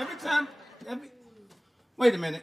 Every time, every. Wait a minute.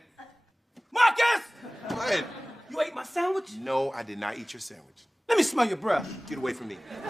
Marcus! What? You ate my sandwich? No, I did not eat your sandwich. Let me smell your breath. Get away from me.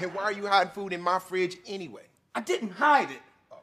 and why are you hiding food in my fridge anyway? I didn't hide it.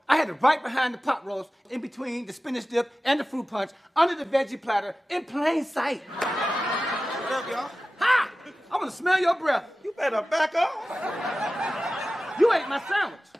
I had it right behind the pot roast, in between the spinach dip and the fruit punch, under the veggie platter, in plain sight. What up, y'all? Ha! I want to smell your breath. You better back off. You ate my sandwich.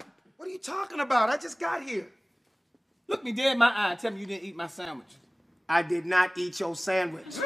What are you talking about? I just got here. Look me dead in my eye tell me you didn't eat my sandwich. I did not eat your sandwich.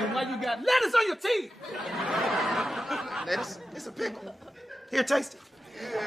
And why you got lettuce on your teeth? Lettuce? It's a pickle. Here, taste it. The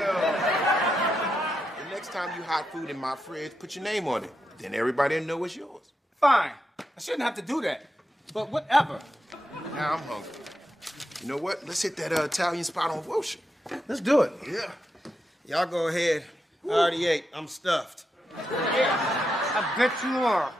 next time you hot food in my fridge, put your name on it. Then everybody will know it's yours. Fine. I shouldn't have to do that. But whatever. Now I'm hungry. You know what? Let's hit that uh, Italian spot on Wilshire. Let's do it. Yeah. Y'all go ahead. I already ate. I'm stuffed. I bet you are.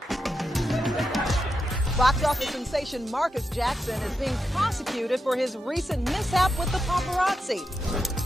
Box office sensation Marcus Jackson is being prosecuted for his recent mishap with the paparazzi.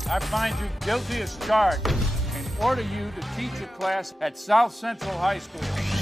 I find you guilty as charged and order you to teach a class at South Central High School.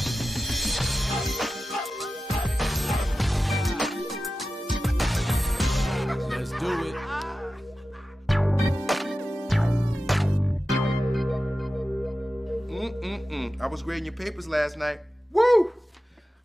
Grading your papers last night. Woo!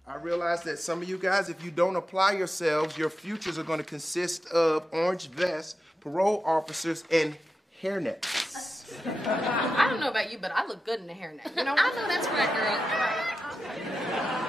I realized that some of you guys, if you don't apply yourselves, your futures are going to consist of orange vests, parole officers, and hairnets. I don't know about you, but I look good in a hairnet. You know, I know that's right, girl.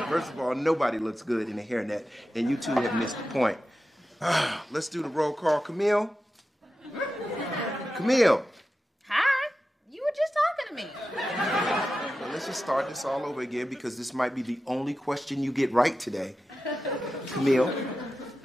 First of all, nobody looks good in a hairnet, and you two have missed the point. Let's do the roll call. Camille? Camille, Hi. You were just talking to me. well, let's just start this all over again because this might be the only question you get right today. Camille?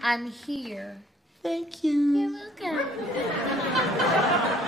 I'm here. Thank you. You're welcome.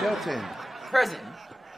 Milton. Present.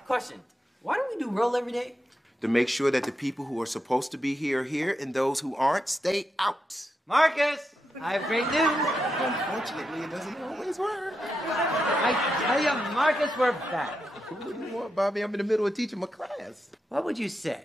Question. Why do we do roll every day? To make sure that the people who are supposed to be here are here and those who aren't stay out. Marcus, I have great news. Unfortunately, it doesn't always work. I tell you, Marcus, we're back. What do you want, Bobby? I'm in the middle of teaching my class. What would you say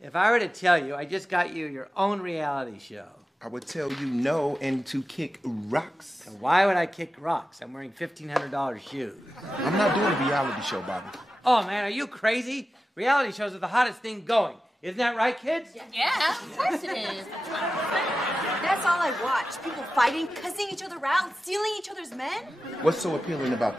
if I were to tell you I just got you your own reality show? I would tell you no and to kick rocks. And why would I kick rocks? I'm wearing $1,500 shoes. I'm not doing a reality show, Bobby. Oh, man, are you crazy? Reality shows are the hottest thing going. Isn't that right, kids? Yeah, of course it is. That's all I watch. People fighting, cussing each other out, stealing each other's men. What's so appealing about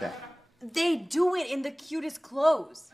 that? They do it in the cutest clothes.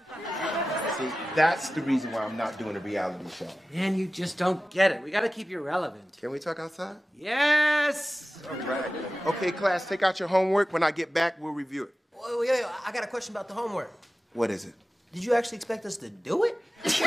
See, that's the reason why I'm not doing a reality show. Man, you just don't get it. We gotta keep you relevant. Can we talk outside? Yes! All right. Okay, class, take out your homework. When I get back, we'll review it. Wait, wait, wait, I got a question about the homework. What is it? Did you actually expect us to do it? That's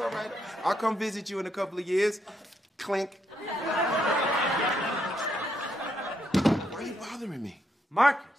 all right. I'll come visit you in a couple of years. Clink. Why are you bothering me? Marcus,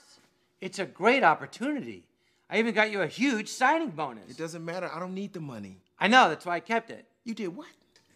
it's a great opportunity. I even got you a huge signing bonus. It doesn't matter. I don't need the money. I know, that's why I kept it. You did what?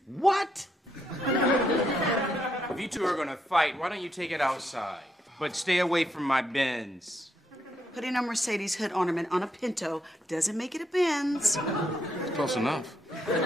What? If you two are gonna fight, why don't you take it outside? But stay away from my Benz. Putting a Mercedes hood ornament on a Pinto doesn't make it a Benz. Close enough. We're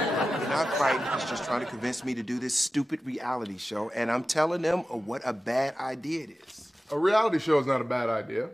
not fighting. He's just trying to convince me to do this stupid reality show, and I'm telling them what a bad idea it is. A reality show is not a bad idea.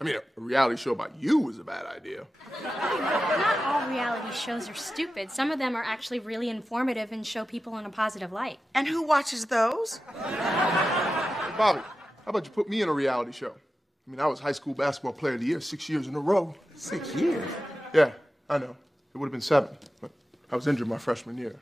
I mean, a reality show about you is a bad idea. Not all reality shows are stupid. Some of them are actually really informative and show people in a positive light. And who watches those? Hey, Bobby, how about you put me in a reality show? I mean, I was high school basketball player of the year six years in a row. Six years? Yeah, I know. It would have been seven, but I was injured my freshman year.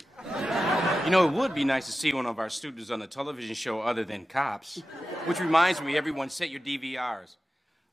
You know, it would be nice to see one of our students on a television show other than cops. Which reminds me, everyone set your DVRs.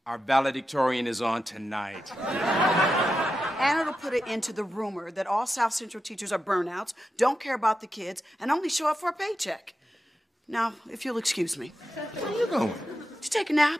Our valedictorian is on tonight. And it'll put an end to the rumor that all South Central teachers are burnouts, don't care about the kids, and only show up for a paycheck. Now, if you'll excuse me. Where are you going? To take a nap?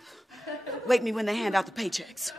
Wake me when they hand out the paychecks.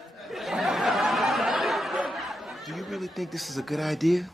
Do you really think this is a good idea?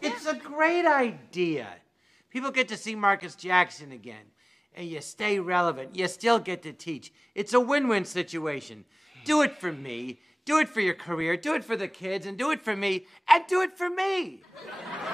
It's a great idea. People get to see Marcus Jackson again. And you stay relevant. You still get to teach. It's a win win situation. Do it for me. Do it for your career, do it for the kids, and do it for me, and do it for me.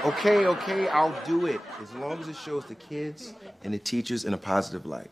Okay, okay, I'll do it as long as it shows the kids and the teachers in a positive light.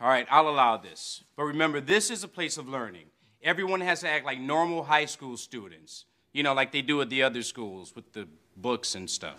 All right, I'll allow this. But remember, this is a place of learning. Everyone has to act like normal high school students. You know, like they do at the other schools with the books and stuff.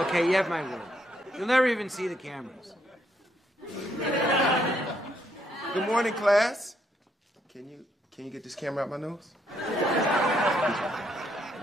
Okay, you have my word. You'll never even see the cameras. Good morning, class. Can you can you get this camera out my nose?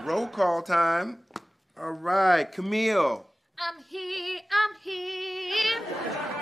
Roll call time. All right, Camille. I'm here, I'm here,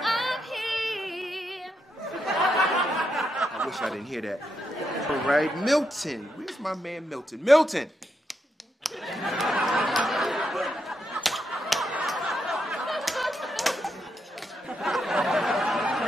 I'm here. I wish I didn't hear that. All right, Milton. Where's my man Milton? Milton.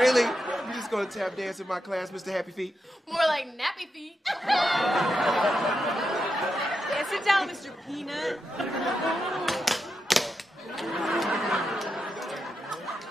really? Just gonna tap dance in my class, Mr. Happy Feet? More like nappy feet. Yeah, sit down, Mr. Peanut.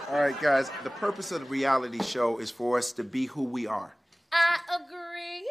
All right, guys. The purpose of the reality show is for us to be who we are. I agree.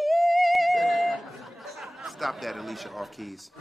Stop that, Alicia, off keys.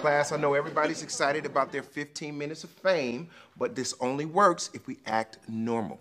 Class, I know everybody's excited about their 15 minutes of fame, but this only works if we act normal.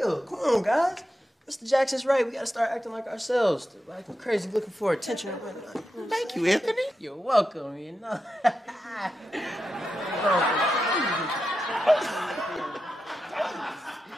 Ew, come on, guys. Mr. Jackson's right. We gotta start acting like ourselves. We're acting crazy, looking for attention. Thank you, Anthony. You're welcome, you know.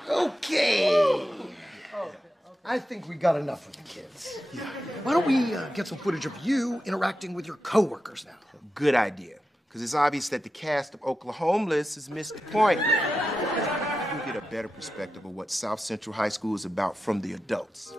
Okay. I think we got enough of the kids. Why don't we uh, get some footage of you interacting with your coworkers now? Good idea, because it's obvious that the cast of Oklahomeless has missed the point. You get a better perspective of what South Central High School is about from the adults.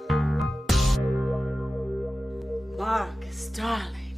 Marcus, darling,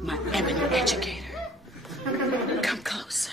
my ebony educator. Come closer.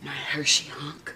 My Hershey hunk.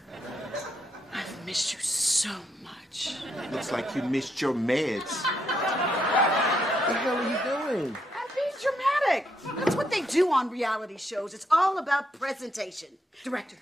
I've missed you so much. Looks like you missed your meds. What the hell are you doing? I'm being dramatic. That's what they do on reality shows. It's all about presentation. Director,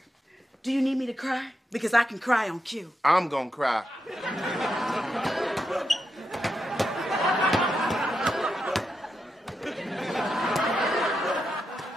do you need me to cry? Because I can cry on cue. I'm gonna cry.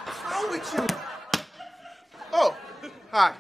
What's wrong with you? Oh, hi.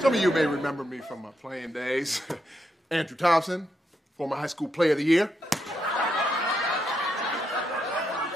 Some of you may remember me from my playing days. Andrew Thompson, former high school player of the year.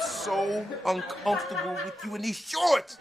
So uncomfortable with you in these shorts.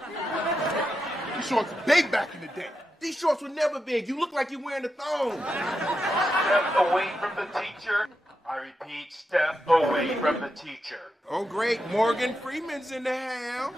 These shorts were big back in the day. These shorts were never big. You look like you're wearing a thong. Step away from the teacher. I repeat, step away from the teacher. Oh, great. Morgan Freeman's in the house.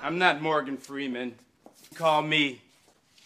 I'm not Morgan Freeman. Call me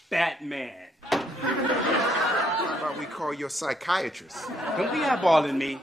Batman. How about we call your psychiatrist? Don't be eyeballing me.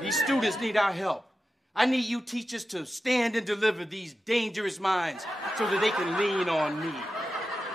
These students need our help. I need you teachers to stand and deliver these dangerous minds so that they can lean on me.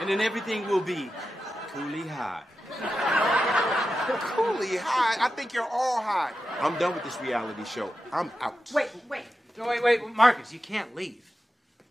And then everything will be Cooley High. Cooley High. I think you're all high. I'm done with this reality show. I'm out. Wait, wait. No, wait, wait, Marcus, you can't leave.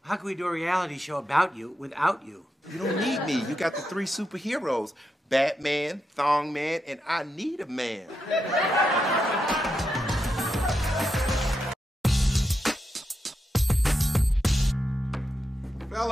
How can we do a reality show about you without you? You don't need me. You got the three superheroes Batman, Thong Man, and I Need a Man.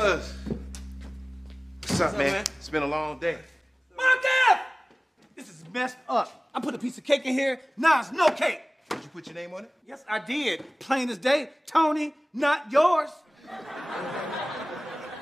Fellas, what's up, man? It's been a long day. Marcus! This is messed up. I put a piece of cake in here. Now it's no cake. Did you put your name on it? Yes, I did. Plain as day. Tony, not yours.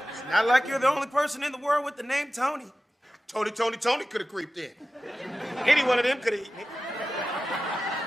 It's not like you're the only person in the world with the name Tony. Tony, Tony, Tony could have creeped in. Any one of them could have eaten it.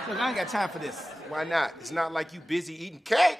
Look, I ain't got time for this. Why not? It's not like you busy eating cake.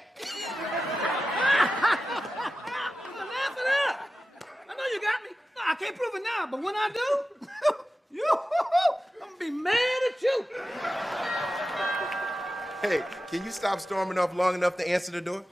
Laugh it up. I know you got me. No, I it now, but when I do, you, I'm gonna be mad at you. Hey, can you stop storming off long enough to answer the door?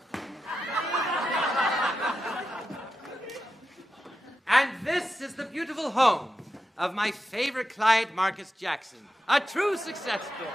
And this is the beautiful home of my favorite client, Marcus Jackson. A true success story.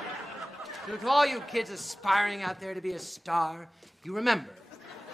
So to all you kids aspiring out there to be a star, you remember,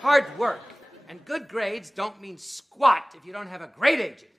hard work and good grades don't mean squat if you don't have a great agent.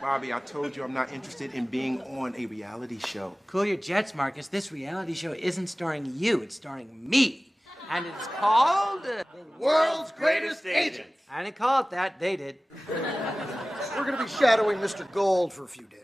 Bobby, I told you I'm not interested in being on a reality show. Cool your jets, Marcus. This reality show isn't starring you, it's starring me. And it's called. Uh, the World's Greatest Agent. I didn't call it that, they did. We're going to be shadowing Mr. Gold for a few days.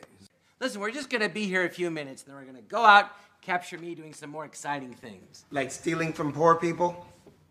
Listen, we're just gonna be here a few minutes, and then we're gonna go out, capture me doing some more exciting things. Like stealing from poor people?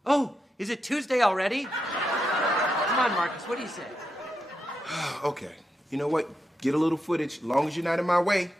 Oh, is it Tuesday already? Come on, Marcus, what do you say? okay. You know what? Get a little footage, long as you're not in my way.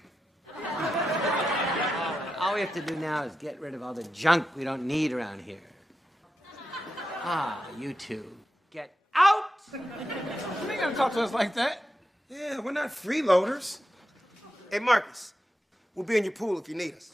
All we have to do now is get rid of all the junk we don't need around here. Ah, you two. Get out! You ain't gonna talk to us like that. Yeah, we're not freeloaders. Hey, Marcus, we'll be in your pool if you need us.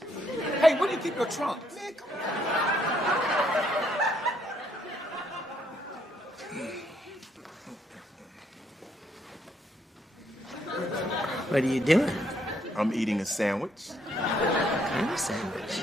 Hey, where do you keep your trunks? Man, What are you doing? I'm eating a sandwich. What kind of sandwich?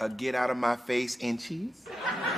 A get out of my face and cheese.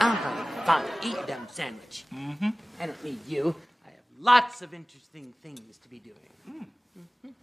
I'm gonna eat them sandwich. Mm-hmm. I don't need you. I have lots of interesting things to be doing. Mhm.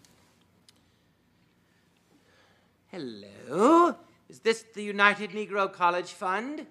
Hello? Is this the United Negro College Fund?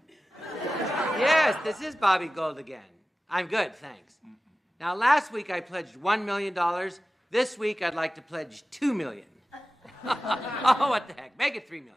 yes, this is Bobby Gold again. I'm good, thanks. Now, last week I pledged $1 million. This week I'd like to pledge 2 million. oh, what the heck? Make it 3 million.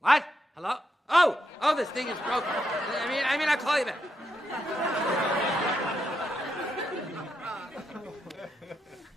What? Hello? Oh, oh, this thing is broken. I mean, I mean, I'll call you back.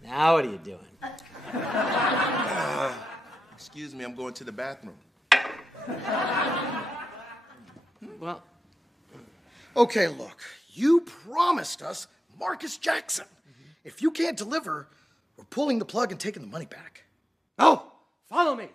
now, what are you doing? Uh, excuse me, I'm going to the bathroom. Well, Okay, look, you promised us Marcus Jackson. If you can't deliver, we're pulling the plug and taking the money back. Oh, follow me.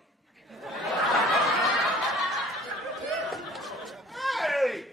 Hey!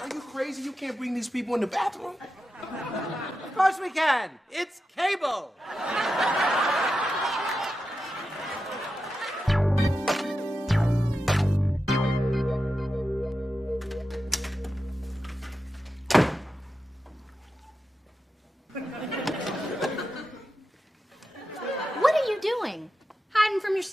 Are you crazy? You can't bring these people in the bathroom. Of course we can. It's cable.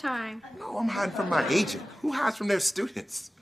Time. No, I'm hiding from my agent. Who hides from their students?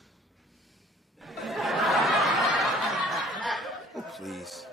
Oh, please.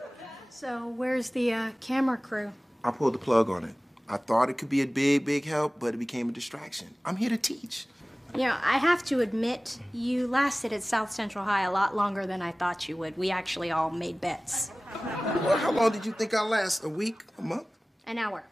So, where's the uh, camera crew? I pulled the plug on it. I thought it could be a big, big help, but it became a distraction. I'm here to teach. You know, I have to admit, you lasted at South Central High a lot longer than I thought you would. We actually all made bets. Well, how long did you think I'll last? A week? A month? An hour.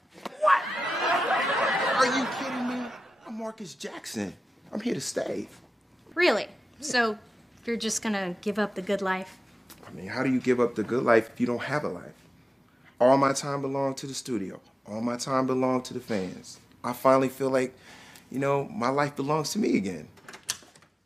What? Are you kidding Marcus Jackson. I'm here to stay. Really? So, you're just gonna give up the good life? I mean, how do you give up the good life if you don't have a life? All my time belonged to the studio. All my time belonged to the fans. I finally feel like, you know, my life belongs to me again.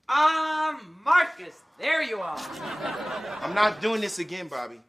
Um, Marcus, there you are. I'm not doing this again, Bobby.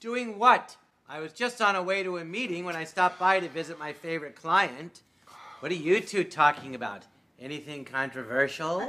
Doing what? I was just on a way to a meeting when I stopped by to visit my favorite client. What are you two talking about? Anything controversial?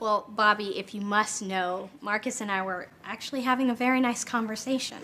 Well, Bobby, if you must know, Marcus and I were actually having a very nice conversation.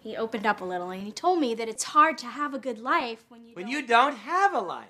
He opened up a little and he told me that it's hard to have a good life when you When you don't have a life.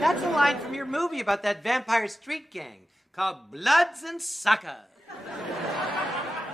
That's a line from your movie about that vampire street gang called Bloods and Suckers.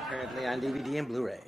Apparently on DVD and Blu-ray.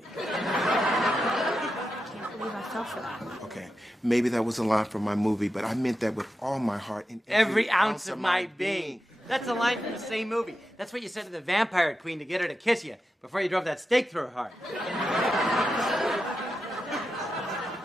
Can't believe I fell for that. Okay, maybe that was a line from my movie, but I meant that with all my heart and Every ounce of my being. That's a line from the same movie. That's what you said to the vampire queen to get her to kiss you before you drove that stake through her heart.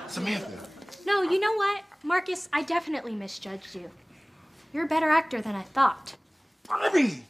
Samantha. No, you know what? Marcus, I definitely misjudged you. You're a better actor than I thought. Bobby!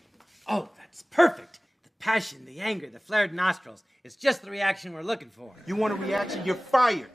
Oh, that's perfect. The passion, the anger, the flared nostrils. It's just the reaction we're looking for. You want a reaction? You're fired.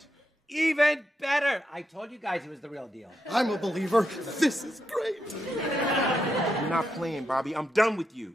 Even better. I told you guys it was the real deal. I'm a believer. This is great. You're not playing, Bobby. I'm done with you.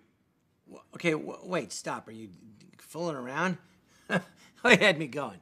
Okay, w- wait, stop. Are you fooling around? oh, you had me going.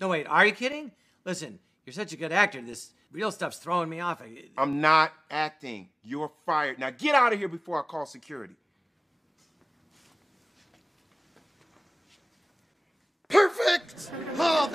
No, wait, are you kidding? Listen, you're such a good actor. This real stuff's throwing me off. I'm not acting. You're fired. Now get out of here before I call security.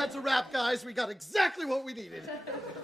That's a wrap, guys. We got exactly what we needed.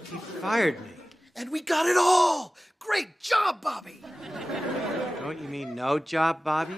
He fired me. And we got it all. Great job, Bobby. Don't you mean no job, Bobby?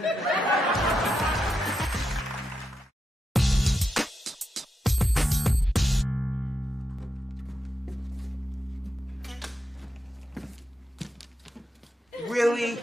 Really?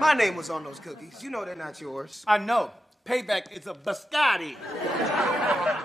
My name was on those cookies. You know they're not yours. I know. Payback is a biscotti.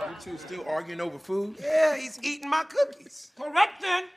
You two still arguing over food? Yeah, he's eating my cookies. Correction.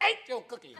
Ate your cookie.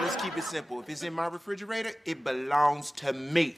Let's keep it simple. If it's in my refrigerator, it belongs to me.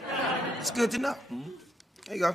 It's good to know. Mm-hmm. There you go.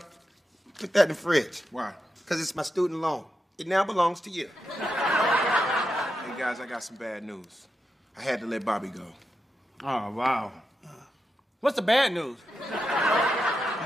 Put that in the fridge. Why? Because it's my student loan. It now belongs to you. Hey guys, I got some bad news. I had to let Bobby go. Oh, wow. What's the bad news?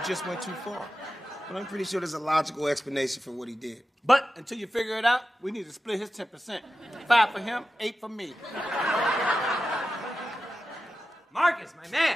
Just went too far. But I'm pretty sure there's a logical explanation for what he did. But until you figure it out, we need to split his 10%. Five for him, eight for me. Marcus, my man.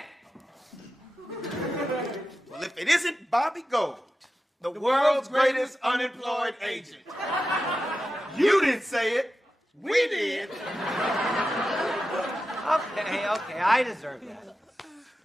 Well, if it isn't Bobby Gold, the, world's greatest unemployed agent. You didn't say it. We did. Okay, okay, I deserve that.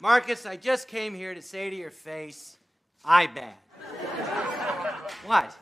Marcus, I just came here to say to your face, I bad. What?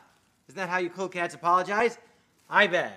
Isn't that how you cool cats apologize? I bad.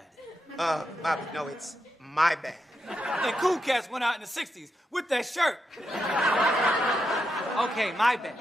Uh, Bobby, no, it's my bad. And Cool Cats went out in the 60s with that shirt. Okay, my bad.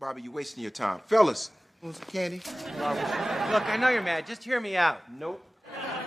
Bobby, you're wasting your time. Fellas, want some candy? Look, I know you're mad. Just hear me out. Nope.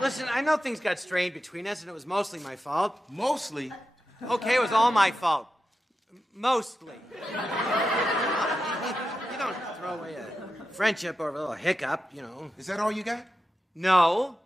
Listen, I know things got strained between us, and it was mostly my fault. Mostly? Okay, it was all my fault. Mostly. you don't away a friendship over a little hiccup, you know. Is that all you got? No.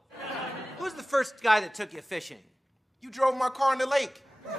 Who was the first guy that took you fishing? You drove my car in the lake. Oh,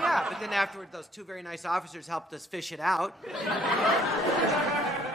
yeah, but then afterward, those two very nice officers helped us fish it out.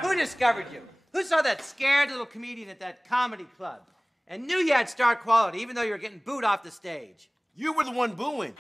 Who discovered you? Who saw that scared little comedian at that comedy club and knew you had star quality even though you were getting booed off the stage? You were the one booing.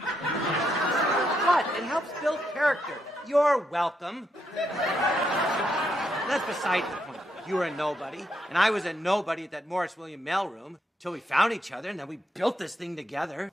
What? It helps build character. You're welcome. That's beside the point. You were a nobody, and I was a nobody at that Morris William mailroom till we found each other, and then we built this thing together.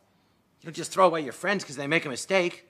You don't just throw away your friends because they make a mistake.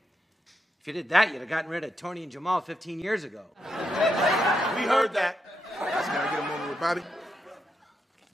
If you did that, you'd have gotten rid of Tony and Jamal 15 years ago. We heard that. Guys, can I get a moment with Bobby?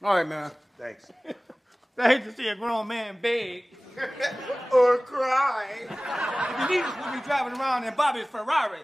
All right, man. Thanks. I hate to see a grown man beg. or cry. If you need us, we'll be driving around in Bobby's Ferrari.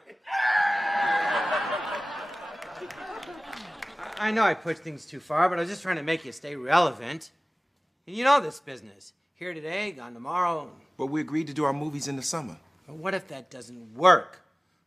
I know I pushed things too far, but I was just trying to make you stay relevant. And you know this business. Here today, gone tomorrow. But we agreed to do our movies in the summer. But what if that doesn't work?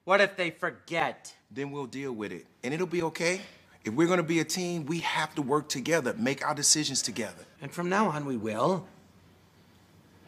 What if they forget? Then we'll deal with it. And it'll be okay. If we're gonna be a team, we have to work together, make our decisions together. And from now on, we will.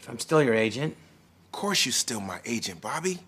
I'm still your agent. Of course, you're still my agent, Bobby.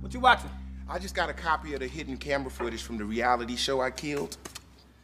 What you watching? I just got a copy of the hidden camera footage from the reality show I killed.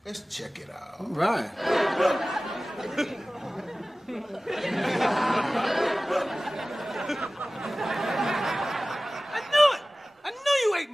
Let's check it out. All right.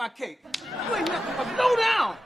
my cake. You ain't nothing but slow down.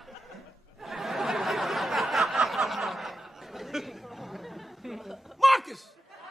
Marcus,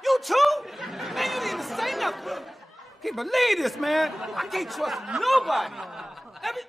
you too? Man, you didn't say nothing. Can't believe this, man. I can't trust nobody. Every...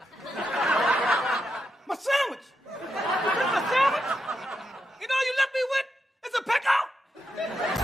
My sandwich. My sandwich? You know you left me with? is a pickle?